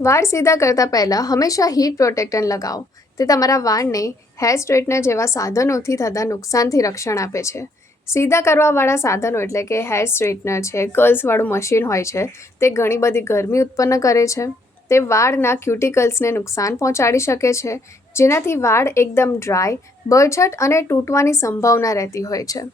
વાળ સીધા કરતાં પહેલાં હંમેશા હીટ પ્રોટેક્ટન લગાવો. તે તમારા વાળને હેર સ્ટ્રેટનર જેવા સાધનોથી થતા નુકસાનથી રક્ષણ આપે છે. સીધા કરવાવાળા સાધનો એટલે કે હેર સ્ટ્રેટનર છે કર્લ્સવાળું મશીન હોય છે, તે ઘણી બધી ગરમી ઉત્પન્ન કરે છે. તે વાળના ક્યુટિકલ્સને નુકસાન પહોંચાડી શકે છે, જેનાથી વાળ એકદમ ડ્રાય બળછટ અને તૂટવાની સંભાવના રહેતી હોય છે.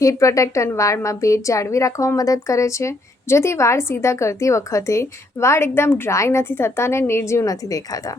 હીટ પ્રોટેક્ટન વાળમાં ભેજ જાળવી રાખવામાં મદદ કરે છે. જેથી વાળ સીધા કરતી વખતે વાળ એકદમ ડ્રાય નથી થતા અને નિર્જીવ નથી દેખાતા.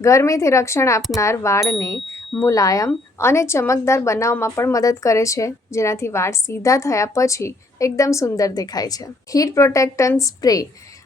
ગરમીથી રક્ષણ આપનાર વાળને મુલાયમ અને ચમકદાર બનાવવામાં પણ મદદ કરે છે, જેનાથી વાળ સીધા થયા પછી એકદમ સુંદર દેખાય છે. હીટ પ્રોટેક્ટન સ્પ્રે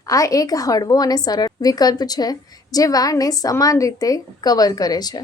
આ એક હળવો અને સરળ વિકલ્પ છે, જે વાળને સમાન રીતે કવર કરે છે.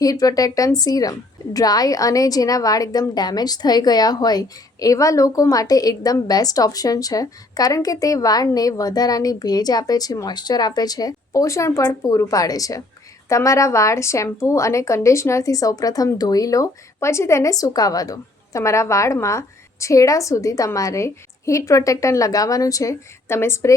હીટ પ્રોટેક્ટન સીરમ ડ્રાય અને જેના વાળ એકદમ ડેમેજ થઈ ગયા હોય, એવા લોકો માટે એકદમ બેસ્ટ ઓપ્શન છે, કારણ કે તે વાળને વધારાની ભેજ આપે છે મોઇશ્ચર આપે છે, પોષણ પણ પૂરું પાડે છે. તમારા વાળ શેમ્પૂ અને કન્ડિશનરથી સૌપ્રથમ ધોઈ લો, પછી તેને સુકાવા દો. તમારા વાળમાં છેડા સુધી તમારે હીટ પ્રોટેક્ટન લગાવવાનું છે. તમે સ્પ્રે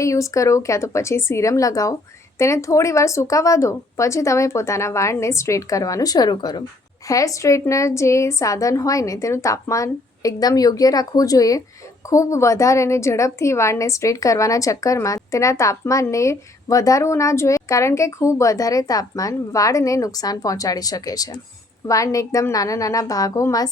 યુઝ કરો, ક્યાં તો પછી સીરમ લગાવો. તેને થોડી વાર સુકાવા દો, પછી તમે પોતાના વાળને સ્ટ્રેટ કરવાનું શરૂ કરો. હેર સ્ટ્રેટનર જે સાધન હોય ને, તેનું તાપમાન એકદમ યોગ્ય રાખવું જોઈએ. ખૂબ વધારે અને ઝડપથી વાળને સ્ટ્રેટ કરવાના ચક્કરમાં તેના તાપમાનને વધારવું ના જોઈએ, કારણ કે ખૂબ વધારે તાપમાન વાળને નુકસાન પહોંચાડી શકે છે. વાળને એકદમ નાના નાના ભાગોમાં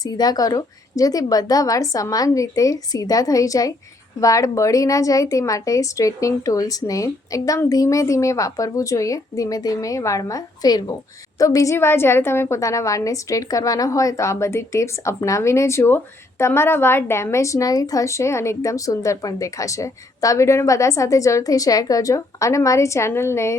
સીધા કરો, જેથી બધા વાળ સમાન રીતે સીધા થઈ જાય. વાળ બળી ના જાય તે માટે સ્ટ્રેટનિંગ ટૂલ્સને એકદમ ધીમે ધીમે વાપરવું જોઈએ. ધીમે ધીમે વાળમાં ફેરવો. તો બીજી વાર જ્યારે તમે પોતાના વાળને સ્ટ્રેટ કરવાના હોય તો આ બધી ટિપ્સ અપનાવીને જુઓ. તમારા વાળ ડેમેજ નહીં થશે અને એકદમ સુંદર પણ દેખાશે. તો આ વિડીયોને બધા સાથે જરૂરથી શેર કરજો અને મારી ચેનલને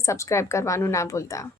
સબસ્ક્રાઈબ કરવાનું ના ભૂલતા.